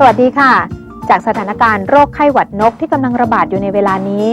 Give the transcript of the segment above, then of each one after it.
สวัสดีค่ะ จากสถานการณ์โรคไข้หวัดนกที่กำลังระบาดอยู่ในเวลานี้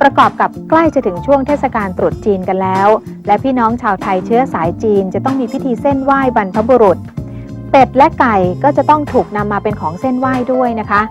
ประกอบกับใกล้จะถึงช่วงเทศกาลตรุษจีนกันแล้ว และพี่น้องชาวไทยเชื้อสายจีนจะต้องมีพิธีเส้นไหว้บรรพบุรุษ เป็ดและไก่ก็จะต้องถูกนำมาเป็นของเส้นไหว้ด้วยนะคะ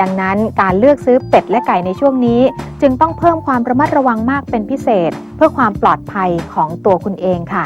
ดังนั้นการเลือกซื้อเป็ดและไก่ในช่วงนี้ จึงต้องเพิ่มความระมัดระวังมากเป็นพิเศษ เพื่อความปลอดภัยของตัวคุณเองค่ะ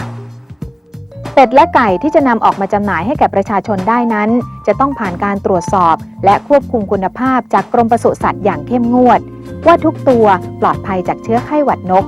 เป็ดและไก่ที่จะนำออกมาจำหน่ายให้แก่ประชาชนได้นั้น จะต้องผ่านการตรวจสอบ และควบคุมคุณภาพจากกรมปศุสัตว์อย่างเข้มงวด ว่าทุกตัวปลอดภัยจากเชื้อไข้หวัดนก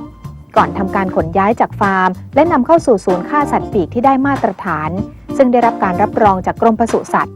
ก่อนทำการขนย้ายจากฟาร์ม และนำเข้าสู่ศูนย์ฆ่าสัตว์ปีกที่ได้มาตรฐาน ซึ่งได้รับการรับรองจากกรมปศุสัตว์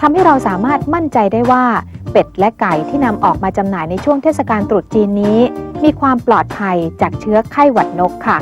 ทำให้เราสามารถมั่นใจได้ว่า เป็ดและไก่ที่นำออกมาจำหน่ายในช่วงเทศกาลตรุษจีนนี้ มีความปลอดภัยจากเชื้อไข้หวัดนกค่ะ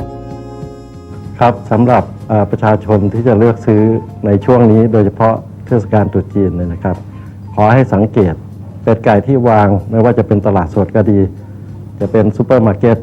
ครับสำหรับประชาชนที่จะเลือกซื้อในช่วงนี้ โดยเฉพาะเทศกาลตรุษจีนเนี่ยนะครับ ขอให้สังเกตเป็ดไก่ที่วางไม่ว่าจะเป็นตลาดสดก็ดี จะเป็นซูเปอร์มาร์เก็ต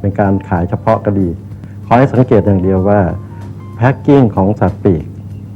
เป็นการขายเฉพาะก็ดี ขอให้สังเกตอย่างเดียวว่าแพ็กกิ้งของสัตว์ปีก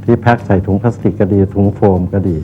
ที่แพ็คใส่ถุงพลาสติกก็ดีถุงโฟมก็ดี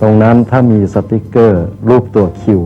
ตรงนั้นถ้ามีสติกเกอร์ รูปตัวคิว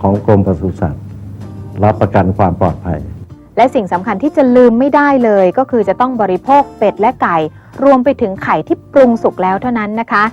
ของกรมปศุสัตว์ รับประกันความปลอดภัย และสิ่งสำคัญที่จะลืมไม่ได้เลย ก็คือจะต้องบริโภคเป็ดและไก่ รวมไปถึงไข่ที่ปรุงสุกแล้วเท่านั้นนะคะ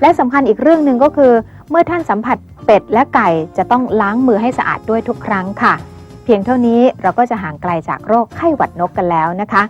และสำคัญอีกเรื่องหนึ่งก็คือ เมื่อท่านสัมผัสเป็ดและไก่จะต้องล้างมือให้สะอาดด้วยทุกครั้งค่ะ เพียงเท่านี้เราก็จะห่างไกลจากโรคไข้หวัดนกกันแล้วนะคะ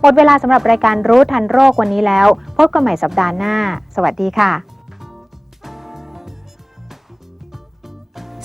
หมดเวลาสำหรับรายการรู้ทันโรควันนี้แล้ว พบกันใหม่สัปดาห์หน้า สวัสดีค่ะ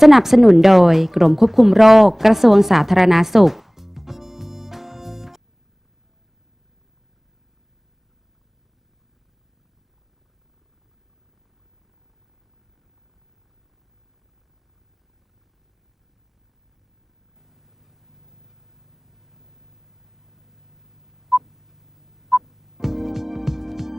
สนับสนุนโดยกรมควบคุมโรคกระทรวงสาธารณาสุข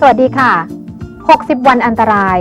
สวัสดีค่ะ 60 วันอันตราย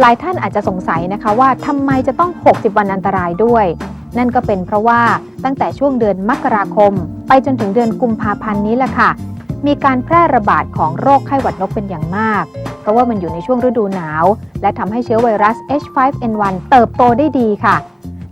หลายท่านอาจจะสงสัยนะคะว่าทำไมจะต้อง 60 วันอันตรายด้วย นั่นก็เป็นเพราะว่าตั้งแต่ช่วงเดือนมกราคม ไปจนถึงเดือนกุมภาพันธ์นี้แหละค่ะ มีการแพร่ระบาดของโรคไข้หวัดนกเป็นอย่างมาก เพราะว่ามันอยู่ในช่วงฤดูหนาว และทำให้เชื้อไวรัส H5N1 เติบโตได้ดีค่ะ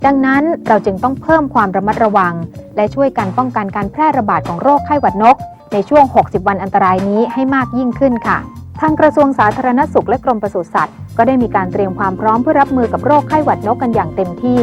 ดังนั้นเราจึงต้องเพิ่มความระมัดระวัง และช่วยกันป้องกันการแพร่ระบาดของโรคไข้หวัดนก ในช่วง 60 วันอันตรายนี้ให้มากยิ่งขึ้นค่ะ ทางกระทรวงสาธารณสุขและกรมปศุสัตว์ ก็ได้มีการเตรียมความพร้อมเพื่อรับมือกับโรคไข้หวัดนกกันอย่างเต็มที่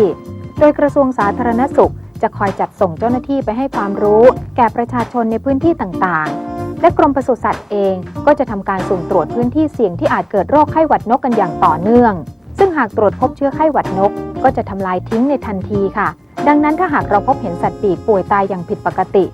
โดยกระทรวงสาธารณสุข จะคอยจัดส่งเจ้าหน้าที่ไปให้ความรู้ แก่ประชาชนในพื้นที่ต่างๆ และกรมปศุสัตว์เองก็จะทำการสุ่มตรวจพื้นที่เสี่ยงที่อาจเกิดโรคไข้หวัดนกกันอย่างต่อเนื่อง ซึ่งหากตรวจพบเชื้อไข้หวัดนก ก็จะทำลายทิ้งในทันทีค่ะ ดังนั้นถ้าหากเราพบเห็นสัตว์ปีกป่วยตายอย่างผิดปกติ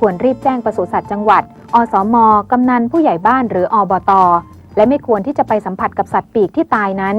ควรรีบแจ้งปศุสัตว์จังหวัด อสมกำนันผู้ใหญ่บ้านหรืออบต และไม่ควรที่จะไปสัมผัสกับสัตว์ปีกที่ตายนั้น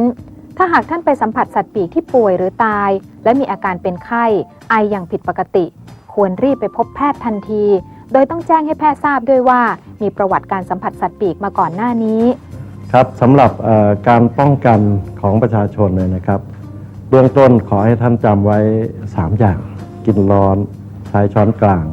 ถ้าหากท่านไปสัมผัสสัตว์ปีกที่ป่วยหรือตาย และมีอาการเป็นไข้ไออย่างผิดปกติ ควรรีบไปพบแพทย์ทันที โดยต้องแจ้งให้แพทย์ทราบด้วยว่า มีประวัติการสัมผัสสัตว์ปีกมาก่อนหน้านี้ ครับสำหรับเอ่อการป้องกันของประชาชนเนี่ยนะครับ เบื้องต้นขอให้ท่านจำไว้ 3 อย่าง กินร้อน ใช้ช้อนกลาง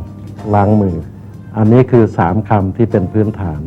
ล้างมือ อันนี้คือ3คำที่เป็นพื้นฐาน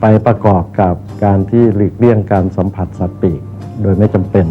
ไปประกอบกับการที่หลีกเลี่ยงการสัมผัสสัตว์ปีกโดยไม่จำเป็น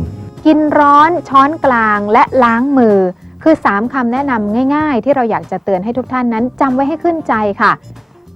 กินร้อนช้อนกลางและล้างมือ คือ 3คำแนะนำง่าย ๆ ที่เราอยากจะเตือนให้ทุกท่านนั้นจำไว้ให้ขึ้นใจค่ะ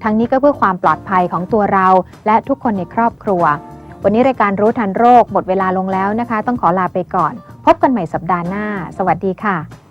ทั้งนี้ก็เพื่อความปลอดภัยของตัวเรา และทุกคนในครอบครัว วันนี้รายการรู้ทันโรคหมดเวลาลงแล้วนะคะ ต้องขอลาไปก่อน พบกันใหม่สัปดาห์หน้า สวัสดีค่ะ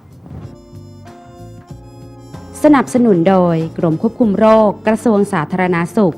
สนับสนุนโดยกรมควบคุมโรคกระทรวงสาธารณาสุข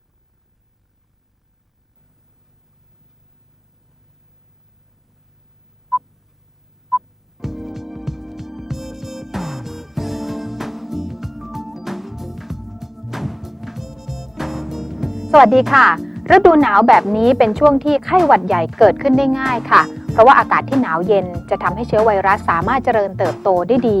วัสดีค่ะ ฤดูหนาวแบบนี้เป็นช่วงที่ไข้หวัดใหญ่เกิดขึ้นได้ง่ายค่ะ เพราะว่าอากาศที่หนาวเย็นจะทำให้เชื้อไวรัสสามารถเจริญเติบโตได้ดี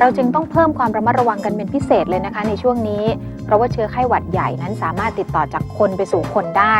เราจึงต้องเพิ่มความระมัดระวังกันเป็นพิเศษเลยนะคะในช่วงนี้ เพราะว่าเชื้อไข้หวัดใหญ่นั้นสามารถติดต่อจากคนไปสู่คนได้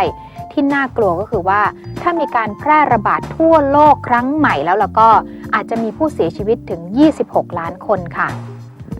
ที่น่ากลัวก็คือว่า ถ้ามีการแพร่ระบาดทั่วโลกครั้งใหม่แล้วแล้วก็อาจจะมีผู้เสียชีวิตถึง 26 ล้านคนค่ะ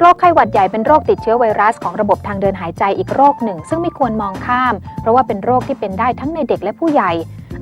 โรคไข้หวัดใหญ่เป็นโรคติดเชื้อไวรัสของระบบทางเดินหายใจอีกโรคหนึ่ง ซึ่งไม่ควรมองข้าม เพราะว่าเป็นโรคที่เป็นได้ทั้งในเด็กและผู้ใหญ่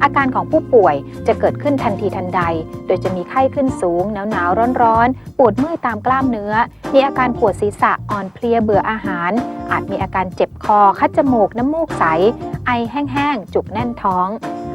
อาการของผู้ป่วยจะเกิดขึ้นทันทีทันใด โดยจะมีไข้ขึ้นสูง หนาวหนาวร้อนร้อนๆปวดเมื่อยตามกล้ามเนื้อ มีอาการปวดศีรษะอ่อนเพลียเบื่ออาหาร อาจมีอาการเจ็บคอ คัดจมูก น้ำมูกใส ไอแห้งๆจุกแน่นท้อง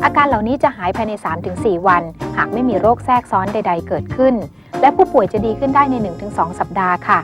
อาการเหล่านี้จะหายภายใน 3-4 วัน หากไม่มีโรคแทรกซ้อนใด ๆ เกิดขึ้น และผู้ป่วยจะดีขึ้นได้ใน 1-2 สัปดาห์ค่ะ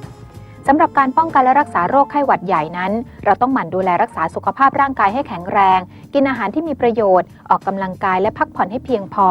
สำหรับการป้องกันและรักษาโรคไข้หวัดใหญ่นั้น เราต้องหมั่นดูแลรักษาสุขภาพร่างกายให้แข็งแรง กินอาหารที่มีประโยชน์ ออกกำลังกายและพักผ่อนให้เพียงพอ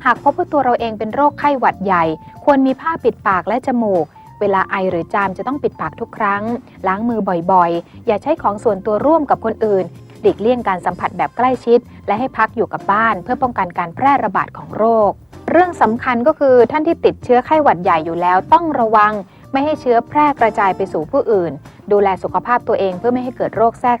หากพบว่าตัวเราเองเป็นโรคไข้หวัดใหญ่ ควรมีผ้าปิดปากและจมูก เวลาไอหรือจามจะต้องปิดปากทุกครั้ง ล้างมือบ่อยๆ อย่าใช้ของส่วนตัวร่วมกับคนอื่นหลีกเลี่ยงการสัมผัสแบบใกล้ชิด และให้พักอยู่กับบ้าน เพื่อป้องกันการแพร่ระบาดของโรค เรื่องสำคัญก็คือท่านที่ติดเชื้อไข้หวัดใหญ่อยู่แล้วต้องระวัง ไม่ให้เชื้อแพร่กระจายไปสู่ผู้อื่น ดูแลสุขภาพตัวเองเพื่อไม่ให้เกิดโรคแทรก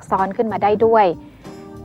ซ้อนขึ้นมาได้ด้วย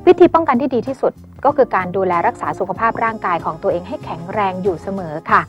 วิธีป้องกันที่ดีที่สุดก็คือการดูแลรักษาสุขภาพร่างกายของตัวเองให้แข็งแรงอยู่เสมอค่ะ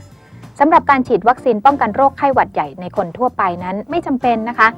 สำหรับการฉีดวัคซีนป้องกันโรคไข้หวัดใหญ่ในคนทั่วไปนั้นไม่จำเป็นนะคะ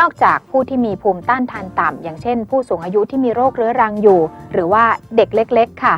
นอกจากผู้ที่มีภูมิต้านทานต่ำ อย่างเช่น ผู้สูงอายุที่มีโรคเรื้อรังอยู่ หรือว่าเด็กเล็ก ๆ ค่ะ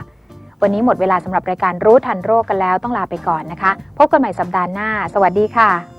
วันนี้หมดเวลาสำหรับรายการรู้ทันโรคกันแล้วต้องลาไปก่อนนะคะ พบกันใหม่สัปดาห์หน้า สวัสดีค่ะ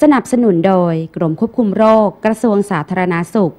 สนับสนุนโดยกรมควบคุมโรคกระทรวงสาธารณาสุข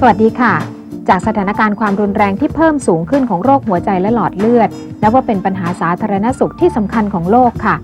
สวัสดีค่ะ จากสถานการณ์ความรุนแรงที่เพิ่มสูงขึ้นของโรคหัวใจและหลอดเลือด นับว่าเป็นปัญหาสาธารณสุขที่สำคัญของโลกค่ะ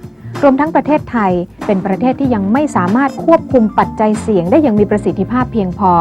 รวมทั้งประเทศไทย เป็นประเทศที่ยังไม่สามารถควบคุมปัจจัยเสี่ยงได้อย่างมีประสิทธิภาพเพียงพอ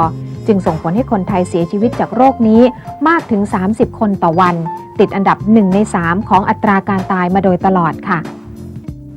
จึงส่งผลให้คนไทยเสียชีวิตจากโรคนี้มากถึง 30 คนต่อวัน ติดอันดับ 1 ใน 3 ของอัตราการตายมาโดยตลอดค่ะ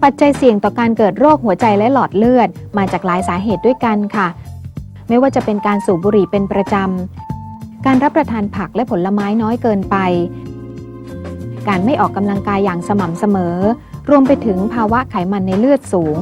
ปัจจัยเสี่ยงต่อการเกิดโรคหัวใจและหลอดเลือด มาจากหลายสาเหตุด้วยกันค่ะ ไม่ว่าจะเป็นการสูบบุหรี่เป็นประจำ การรับประทานผักและผลไม้น้อยเกินไป การไม่ออกกำลังกายอย่างสม่ำเสมอ รวมไปถึงภาวะไขมันในเลือดสูง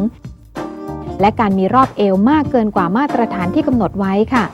และการมีรอบเอวมากเกินกว่ามาตรฐานที่กำหนดไว้ค่ะ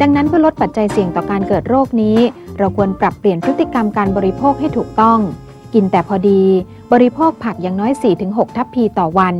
ดังนั้นเพื่อลดปัจจัยเสี่ยงต่อการเกิดโรคนี้ เราควรปรับเปลี่ยนพฤติกรรมการบริโภคให้ถูกต้อง กินแต่พอดี บริโภคผักอย่างน้อย 4-6 ทัพพีต่อวัน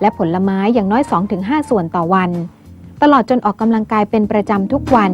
และผลไม้อย่างน้อย 2-5 ส่วนต่อวัน ตลอดจนออกกำลังกายเป็นประจำทุกวัน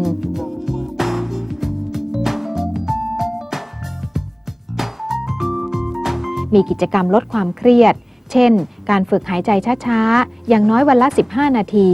มีกิจกรรมลดความเครียด เช่น การฝึกหายใจช้าๆ อย่างน้อยวันละ 15 นาที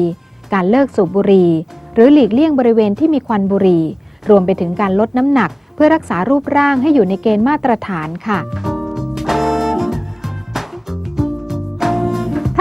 การเลิกสูบบุหรี่ หรือหลีกเลี่ยงบริเวณที่มีควันบุหรี่ รวมไปถึงการลดน้ำหนัก เพื่อรักษารูปร่างให้อยู่ในเกณฑ์มาตรฐานค่ะ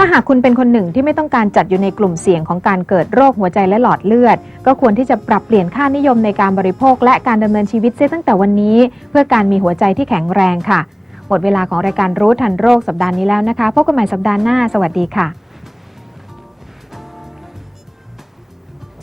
ถ้าหากคุณเป็นคนหนึ่งที่ไม่ต้องการจัดอยู่ในกลุ่มเสี่ยงของการเกิดโรคหัวใจและหลอดเลือด ก็ควรที่จะปรับเปลี่ยนค่านิยมในการบริโภค และการดำเนินชีวิตเสียตั้งแต่วันนี้ เพื่อการมีหัวใจที่แข็งแรงค่ะ หมดเวลาของรายการรู้ทันโรคสัปดาห์นี้แล้วนะคะพบกันใหม่สัปดาห์หน้า สวัสดีค่ะ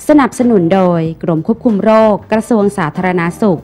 สนับสนุนโดยกรมควบคุมโรคกระทรวงสาธารณาสุข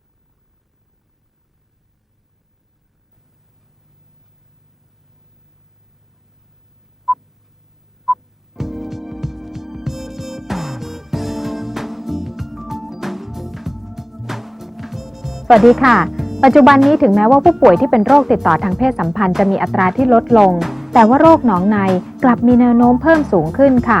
สวัสดีค่ะ ปัจจุบันนี้ถึงแม้ว่าผู้ป่วยที่เป็นโรคติดต่อทางเพศสัมพันธ์จะมีอัตราที่ลดลง แต่ว่าโรคหนองในกลับมีแนวโน้มเพิ่มสูงขึ้นค่ะ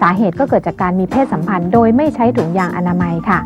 สาเหตุก็เกิดจากการมีเพศสัมพันธ์โดยไม่ใช้ถุงยางอนามัยค่ะ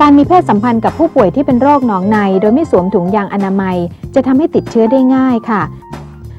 การมีเพศสัมพันธ์กับผู้ป่วยที่เป็นโรคหนองใน โดยไม่สวมถุงยางอนามัย จะทำให้ติดเชื้อได้ง่ายค่ะ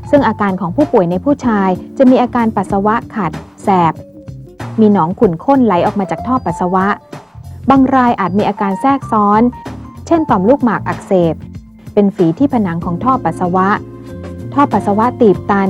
ซึ่งอาการของผู้ป่วยในผู้ชาย จะมีอาการปัสสาวะขัด แสบ มีหนองขุ่นข้นไหลออกมาจากท่อปัสสาวะ บางรายอาจมีอาการแทรกซ้อน เช่นต่อมลูกหมากอักเสบ เป็นฝีที่ผนังของท่อปัสสาวะ ท่อปัสสาวะตีบตัน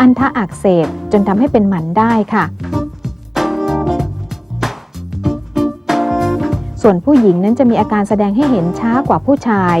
อันทะอักเสบจนทำให้เป็นหมันได้ค่ะ ส่วนผู้หญิงนั้นจะมีอาการแสดงให้เห็นช้ากว่าผู้ชาย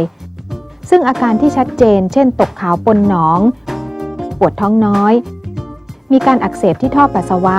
ซึ่งอาการที่ชัดเจน เช่น ตกขาวปนหนอง ปวดท้องน้อย มีการอักเสบที่ท่อปัสสาวะ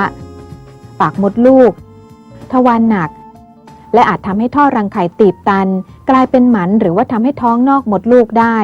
ปากมดลูก ทวารหนัก และอาจทำให้ท่อรังไข่ตีบตัน กลายเป็นหมันหรือว่าทำให้ท้องนอกหมดลูกได้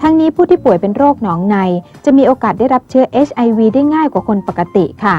ทั้งนี้ผู้ที่ป่วยเป็นโรคหนองใน จะมีโอกาสได้รับเชื้อ HIV ได้ง่ายกว่าคนปกติค่ะ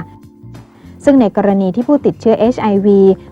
ซึ่งในกรณีที่ผู้ติดเชื้อ HIV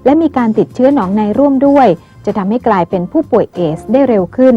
และมีการติดเชื้อหนองในร่วมด้วย จะทำให้กลายเป็นผู้ป่วยเอสได้เร็วขึ้น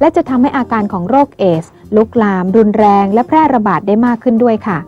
และจะทำให้อาการของโรคเอสลุกลาม รุนแรง และแพร่ระบาดได้มากขึ้นด้วยค่ะ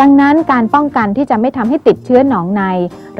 ดังนั้นการป้องกันที่จะไม่ทำให้ติดเชื้อหนองใน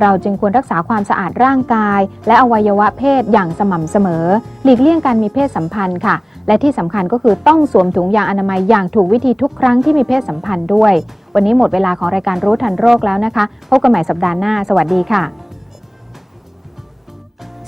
เราจึงควรรักษาความสะอาดร่างกาย และอวัยวะเพศอย่างสม่ำเสมอ หลีกเลี่ยงการมีเพศสัมพันธ์ค่ะ และที่สำคัญก็คือต้องสวมถุงยางอนามัยอย่างถูกวิธีทุกครั้งที่มีเพศสัมพันธ์ด้วย วันนี้หมดเวลาของรายการรู้ทันโรคแล้วนะคะพบกันใหม่สัปดาห์หน้า สวัสดีค่ะ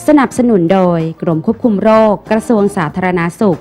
สนับสนุนโดยกรมควบคุมโรค กระทรวงสาธารณาสุข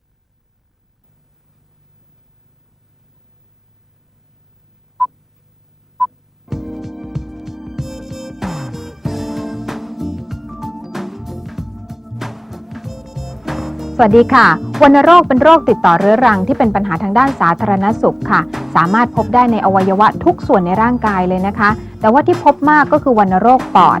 สวัสดีค่ะวัณโรคเป็นโรคติดต่อเรื้อรังที่เป็นปัญหาทางด้านสาธารณสุขค่ะ สามารถพบได้ในอวัยวะทุกส่วนในร่างกายเลยนะคะ แต่ว่าที่พบมากก็คือวัณโรคปอด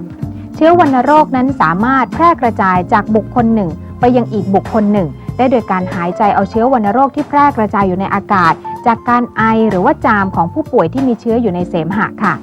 เชื้อวัณโรคนั้นสามารถแพร่กระจายจากบุคคลหนึ่ง ไปยังอีกบุคคลหนึ่ง ได้โดยการหายใจเอาเชื้อวัณโรคที่แพร่กระจายอยู่ในอากาศ จากการไอหรือว่าจามของผู้ป่วยที่มีเชื้ออยู่ในเสมหะค่ะ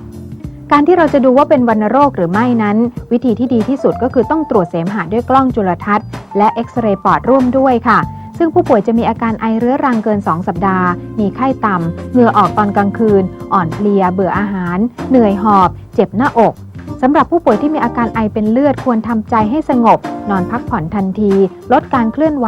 การที่เราจะดูว่าเป็นวัณโรคหรือไม่นั้น วิธีที่ดีที่สุดก็คือต้องตรวจเสมหะด้วยกล้องจุลทรรศน์ และเอ็กซเรย์ปอดร่วมด้วยค่ะ ซึ่งผู้ป่วยจะมีอาการไอเรื้อรังเกิน 2 สัปดาห์ มีไข้ต่ำ เหงื่อออกตอนกลางคืน อ่อนเพลีย เบื่ออาหาร เหนื่อยหอบ เจ็บหน้าอกสำหรับผู้ป่วยที่มีอาการไอเป็นเลือดควรทำใจให้สงบ นอนพักผ่อนทันที ลดการเคลื่อนไหว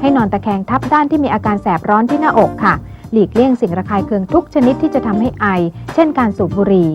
ให้นอนตะแคงทับด้านที่มีอาการแสบร้อนที่หน้าอกค่ะ หลีกเลี่ยงสิ่งระคายเคืองทุกชนิดที่จะทำให้ไอ เช่นการสูบบุหรี่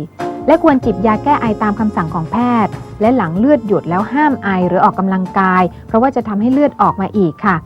และควรจิบยาแก้ไอตามคำสั่งของแพทย์ และหลังเลือดหยุดแล้วห้ามไอหรือออกกำลังกาย เพราะว่าจะทำให้เลือดออกมาอีกค่ะ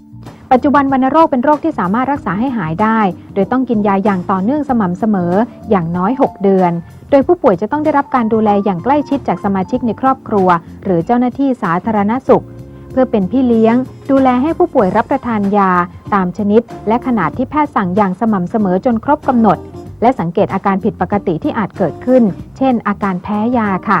ปัจจุบันวัณโรคเป็นโรคที่สามารถรักษาให้หายได้ โดยต้องกินยาอย่างต่อเนื่องสม่ำเสมออย่างน้อย 6 เดือน โดยผู้ป่วยจะต้องได้รับการดูแลอย่างใกล้ชิดจากสมาชิกในครอบครัว หรือเจ้าหน้าที่สาธารณสุข เพื่อเป็นพี่เลี้ยง ดูแลให้ผู้ป่วยรับประทานยา ตามชนิด และขนาดที่แพทย์สั่งอย่างสม่ำเสมอจนครบกำหนด และสังเกตอาการผิดปกติที่อาจเกิดขึ้น เช่น อาการแพ้ยาค่ะ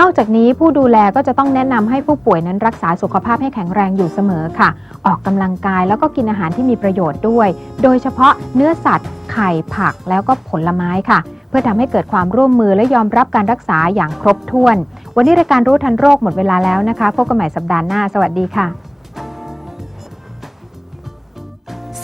นอกจากนี้ผู้ดูแลก็จะต้องแนะนำให้ผู้ป่วยนั้นรักษาสุขภาพให้แข็งแรงอยู่เสมอค่ะ ออกกำลังกายแล้วก็กินอาหารที่มีประโยชน์ด้วย โดยเฉพาะเนื้อสัตว์ ไข่ผักแล้วก็ผลไม้ค่ะเพื่อทำให้เกิดความร่วมมือและยอมรับการรักษาอย่างครบถ้วน วันนี้รายการรู้ทันโรคหมดเวลาแล้วนะคะ พบกันใหม่สัปดาห์หน้า สวัสดีค่ะ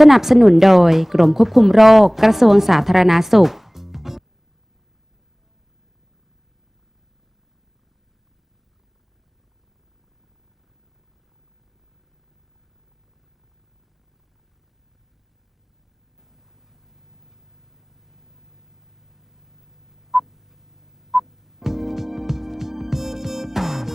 สนับสนุนโดยกรมควบคุมโรคกระทรวงสาธารณาสุข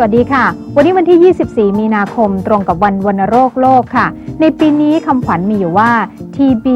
วัสดีค่ะ วันนี้วันที่ 24 มีนาคม ตรงกับวันวัณโรคโลกค่ะ ในปีนี้คำขวัญมีอยู่ว่า TB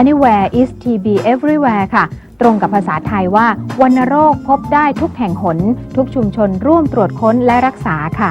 anywhere is TB everywhere ค่ะ ตรงกับภาษาไทยว่าวัณโรคพบได้ทุกแห่งหน ทุกชุมชนร่วมตรวจค้นและรักษาค่ะ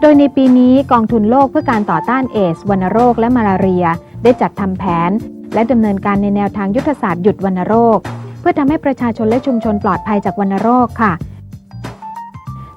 โดยในปีนี้กองทุนโลกเพื่อการต่อต้านเอสวัณโรคและมาลาเรีย ได้จัดทำแผน และดำเนินการในแนวทางยุทธศาสตร์หยุดวัณโรค เพื่อทำให้ประชาชนและชุมชนปลอดภัยจากวัณโรคค่ะ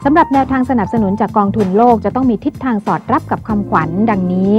สำหรับแนวทางสนับสนุนจากกองทุนโลกจะต้องมีทิศทางสอดรับกับคำขวัญดังนี้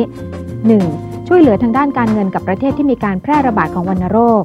1. ช่วยเหลือทางด้านการเงินกับประเทศที่มีการแพร่ระบาดของวัณโรค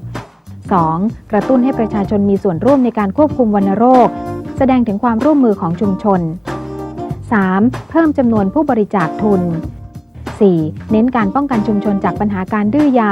2. กระตุ้นให้ประชาชนมีส่วนร่วมในการควบคุมวัณโรค แสดงถึงความร่วมมือของชุมชน 3. เพิ่มจำนวนผู้บริจาคทุน 4. เน้นการป้องกันชุมชนจากปัญหาการดื้อยา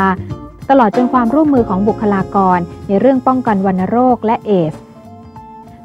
ตลอดจนความร่วมมือของบุคลากร ในเรื่องป้องกันวัณโรคและเอส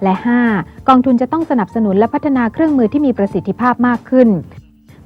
และ 5. กองทุนจะต้องสนับสนุนและพัฒนาเครื่องมือที่มีประสิทธิภาพมากขึ้น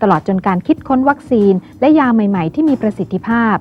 ตลอดจนการคิดค้นวัคซีน และยาใหม่ ๆ ที่มีประสิทธิภาพ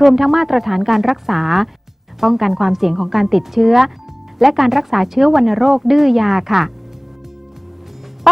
รวมทั้งมาตรฐานการรักษา ป้องกันความเสี่ยงของการติดเชื้อ และการรักษาเชื้อวัณโรคดื้อยาค่ะ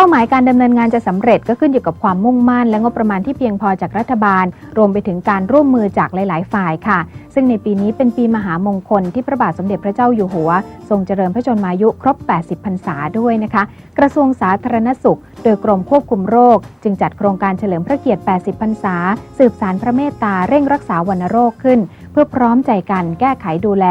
ป้าหมายการดำเนินงานจะสำเร็จก็ขึ้นอยู่กับความมุ่งมั่น และงบประมาณที่เพียงพอจากรัฐบาล รวมไปถึงการร่วมมือจากหลาย ๆ ฝ่ายค่ะ ซึ่งในปีนี้เป็นปีมหามงคลที่พระบาทสมเด็จพระเจ้าอยู่หัว ทรงเจริญพระชนมายุครบ 80 พรรษาด้วยนะคะ กระทรวงสาธารณสุข โดยกรมควบคุมโรค จึงจัดโครงการเฉลิมพระเกียรติ 80 พรรษา สืบสารพระเมตตาเร่งรักษาวัณโรคขึ้น เพื่อพร้อมใจกันแก้ไขดูแล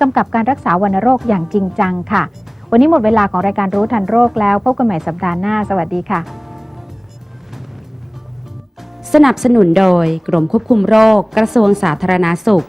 กำกับการรักษาวัณโรคอย่างจริงจังค่ะ วันนี้หมดเวลาของรายการรู้ทันโรคแล้ว พบกันใหม่สัปดาห์หน้า สวัสดีค่ะ สนับสนุนโดยกรมควบคุมโรค กระทรวงสาธารณาสุข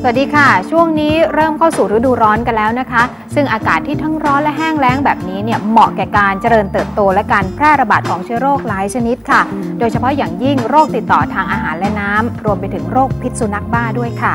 สวัสดีค่ะ ช่วงนี้เริ่มเข้าสู่ฤดูร้อนกันแล้วนะคะ ซึ่งอากาศที่ทั้งร้อนและแห้งแล้งแบบนี้เนี่ยเหมาะแก่การเจริญเติบโตและการแพร่ระบาดของเชื้อโรคหลายชนิดค่ะ โดยเฉพาะอย่างยิ่งโรคติดต่อทางอาหารและน้ำรวมไปถึงโรคพิษสุนัขบ้าด้วยค่ะ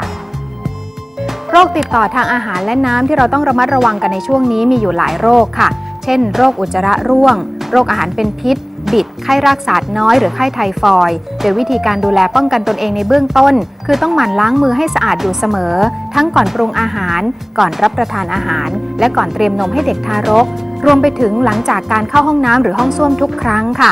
โรคติดต่อทางอาหารและน้ำที่เราต้องระมัดระวังกันในช่วงนี้มีอยู่หลายโรคค่ะ เช่น โรคอุจจาระร่วง โรคอาหารเป็นพิษ บิด ไข้รากศาสตร์น้อยหรือไข้ไทฟอยด์โดยวิธีการดูแลป้องกันตนเองในเบื้องต้น คือต้องหมั่นล้างมือให้สะอาดอยู่เสมอ ทั้งก่อนปรุงอาหาร ก่อนรับประทานอาหาร และก่อนเตรียมนมให้เด็กทารก รวมไปถึงหลังจากการเข้าห้องน้ำหรือห้องส้วมทุกครั้งค่ะ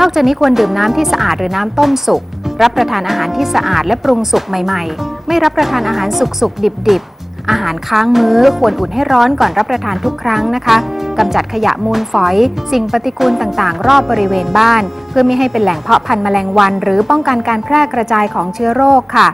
นอกจากนี้ควรดื่มน้ำที่สะอาดหรือน้ำต้มสุกรับประทานอาหารที่สะอาดและปรุงสุกใหม่ ๆ ไม่รับประทานอาหารสุกๆดิบๆ อาหารค้างมื้อควรอุ่นให้ร้อนก่อนรับประทานทุกครั้งนะคะกำจัดขยะมูลฝอย สิ่งปฏิกูลต่างๆ รอบบริเวณบ้าน เพื่อไม่ให้เป็นแหล่งเพาะพันธุ์แมลงวัน หรือป้องกันการแพร่กระจายของเชื้อโรคค่ะ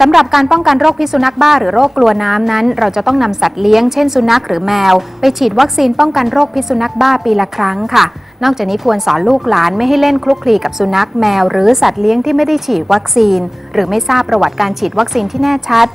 สำหรับการป้องกันโรคพิษสุนัขบ้าหรือโรคกลัวน้ำนั้น เราจะต้องนำสัตว์เลี้ยงเช่นสุนัขหรือแมว ไปฉีดวัคซีนป้องกันโรคพิษสุนัขบ้าปีละครั้งค่ะ นอกจากนี้ควรสอนลูกหลานไม่ให้เล่นคลุกคลีกับสุนัขแมว หรือสัตว์เลี้ยงที่ไม่ได้ฉีดวัคซีน หรือไม่ทราบประวัติการฉีดวัคซีนที่แน่ชัด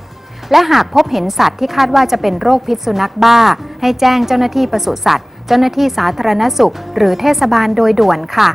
และหากพบเห็นสัตว์ที่คาดว่าจะเป็นโรคพิษสุนัขบ้า ให้แจ้งเจ้าหน้าที่ปศุสัตว์ เจ้าหน้าที่สาธารณสุข หรือเทศบาลโดยด่วนค่ะ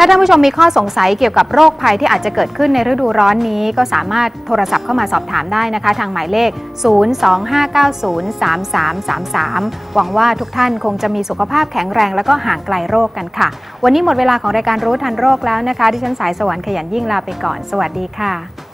ถ้าท่านผู้ชมมีข้อสงสัยเกี่ยวกับโรคภัยที่อาจจะเกิดขึ้นในฤดูร้อนนี้ ก็สามารถโทรศัพท์เข้ามาสอบถามได้นะคะ ทางหมายเลข 025903333 หวังว่าทุกท่านคงจะมีสุขภาพแข็งแรง แล้วก็ห่างไกลโรคกันค่ะ วันนี้หมดเวลาของรายการรู้ทันโรคแล้วนะคะ ดิฉันสายสวรรค์ขยันยิ่งลาไปก่อน สวัสดีค่ะ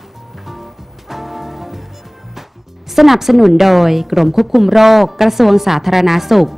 สนับสนุนโดยกรมควบคุมโรคกระทรวงสาธารณาสุข